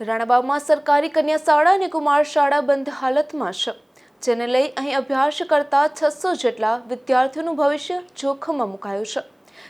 રાણાબાગમાં સરકારી કન્યા શાળા અને કુમાર શાળા બંધ હાલતમાં છે, જેને લઈ અહીં અભ્યાસ કરતા છસો જેટલા વિદ્યાર્થીઓનું ભવિષ્ય જોખમમાં મુકાયું છે.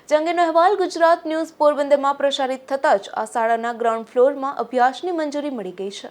જે અંગેનો અહેવાલ ગુજરાત ન્યૂઝ પોરબંદરમાં પ્રસારિત થતાં જ આ શાળાના ગ્રાઉન્ડ ફ્લોરમાં અભ્યાસની મંજૂરી મળી ગઈ છે.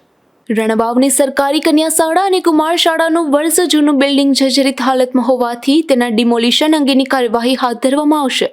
રણબાવની સરકારી કન્યા શાળા અને કુમાર શાળાનું વર્ષ જૂનું બિલ્ડિંગ જર્જરિત હાલતમાં હોવાથી તેના ડિમોલિશન અંગેની કાર્યવાહી હાથ ધરવામાં આવશે.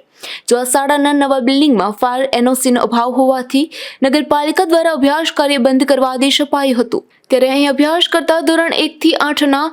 જો આ શાળાના નવા બિલ્ડિંગમાં ફાયર એનઓસીનો અભાવ હોવાથી નગરપાલિકા દ્વારા અભ્યાસ કાર્ય બંધ કરવા આદેશ અપાયો હતો. ત્યારે અહીં અભ્યાસ કરતા ધોરણ એકથી આઠના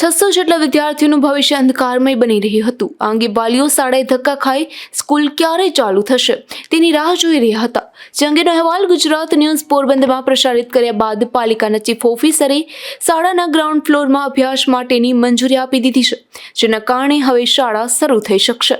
છસો જેટલા વિદ્યાર્થીઓનું ભવિષ્ય અંધકારમય બની રહ્યું હતું. આ અંગે વાલીઓ શાળાએ ધક્કા ખાઈ સ્કૂલ ક્યારે ચાલુ થશે તેની રાહ જોઈ રહ્યા હતા. જે અંગેનો અહેવાલ ગુજરાત ન્યૂઝ પોરબંદરમાં પ્રસારિત કર્યા બાદ પાલિકાના ચીફ ઓફિસરે શાળાના ગ્રાઉન્ડ ફ્લોરમાં અભ્યાસ માટેની મંજૂરી આપી દીધી છે, જેના કારણે હવે શાળા શરૂ થઈ શકશે.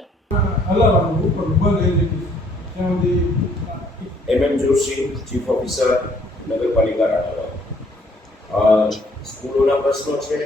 એમ સ્કૂલોના પ્રશ્નો છે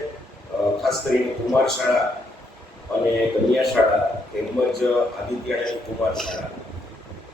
ખાસ કરીને કુમાર શાળા અને કન્યા શાળા તેમજ આદિત્યાણી કુમાર શાળા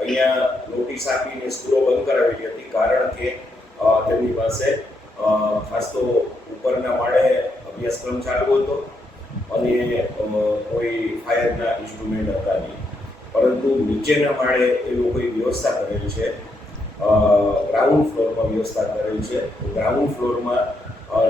અહીંયા નોટિસ આપીને સ્કૂલો બંધ કરાવેલી હતી કારણ કે તેમની પાસે ખાસ તો ઉપરના માળે અભ્યાસક્રમ ચાલુ હતો અને કોઈ ફાયરના ઇન્સ્ટ્રુમેન્ટ હતા નહીં. પરંતુ નીચેના માળે એ લોકોએ વ્યવસ્થા કરેલી છે. ગ્રાઉન્ડ ફ્લોરમાં વ્યવસ્થા કરેલી છે. ગ્રાઉન્ડ ફ્લોરમાં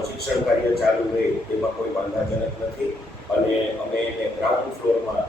શિક્ષણ કાર્ય ચાલુ રહે તેમાં કોઈ વાંધાજનક નથી. અને અમે એને ગ્રાઉન્ડ ફ્લોરમાં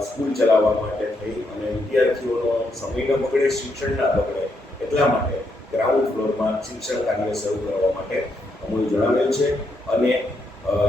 સ્કૂલ ચલાવવા માટે થઈ અને વિદ્યાર્થીઓનો સમય ન બગડે, શિક્ષણ ના બગડે એટલા માટે ગ્રાઉન્ડ ફ્લોરમાં શિક્ષણ કાર્ય શરૂ કરવા માટે અમોએ જણાવેલ છે અને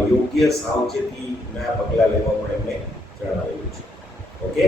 યોગ્ય સાવચેતીના પગલાં લેવા પણ એમને જણાવેલું છે. ઓકે?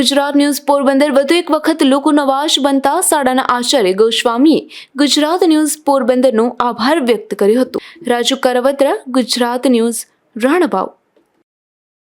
ગુજરાત ન્યૂઝ પોરબંદર વધુ એક વખત લોકોનો વાસ બનતા શાળાના આચાર્ય ગોસ્વામીએ ગુજરાત ન્યૂઝ પોરબંદરનો આભાર વ્યક્ત કર્યો હતો. રાજુ કરવત્ર, ગુજરાત ન્યૂઝ રાણાવાવ